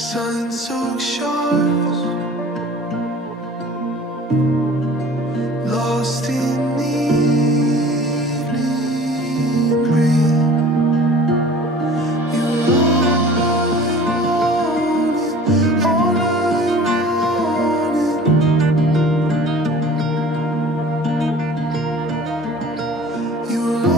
Sun-soaked shores,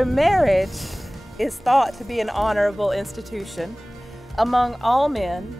So, marriage is thought to be an honorable institution among all men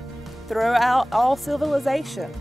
throughout all civilization.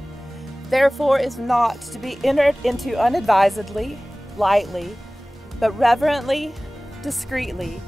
Therefore, is not to be entered into unadvisedly, lightly, but reverently, discreetly,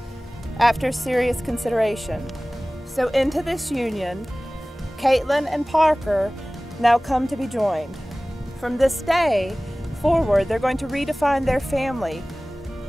after serious consideration. So, into this union, Caitlin and Parker now come to be joined. From this day forward, they're going to redefine their family.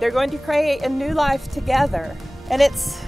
They're going to create a new life together. And it's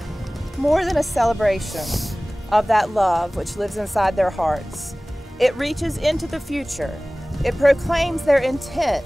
more than a celebration of that love which lives inside their hearts. It reaches into the future. It proclaims their intent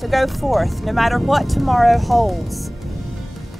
to go forth no matter what tomorrow holds.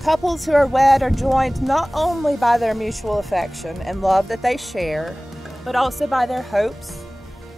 Couples who are wed are joined not only by their mutual affection and love that they share, but also by their hopes,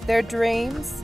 their dreams,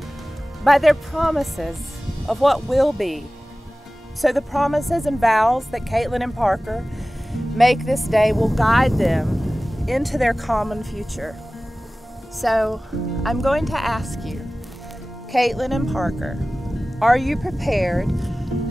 by their promises of what will be. So the promises and vows that Caitlin and Parker make this day will guide them into their common future. So I'm going to ask you, Caitlin and Parker, are you prepared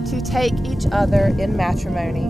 to take each other in matrimony,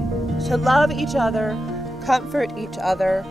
to love each other, comfort each other,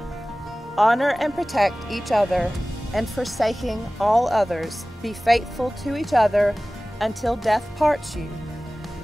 honor and protect each other, and forsaking all others, be faithful to each other until death parts you?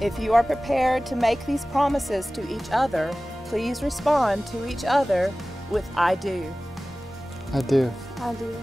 If you are prepared to make these promises to each other, please respond to each other with I do. I do. I do.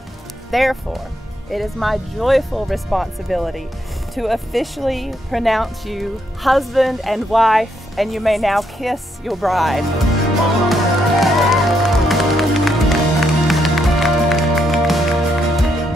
Therefore, it is my joyful responsibility to officially pronounce you husband and wife, and you may now kiss your bride.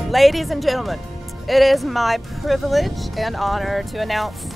Ladies and gentlemen, it is my privilege and honor to announce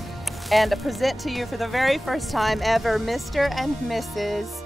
and present to you for the very first time ever Mr. and Mrs.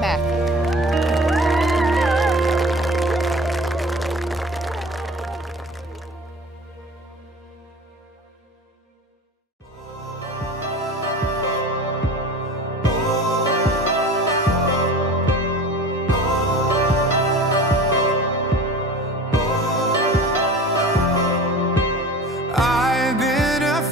Mackey.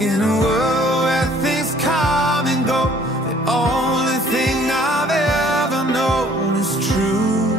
In a world where things come and go The only thing I've ever known is true.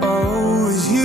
Oh, is you.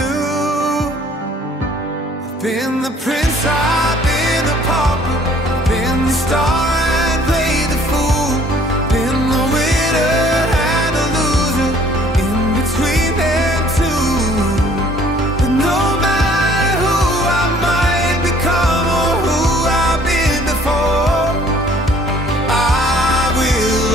I've been the prince I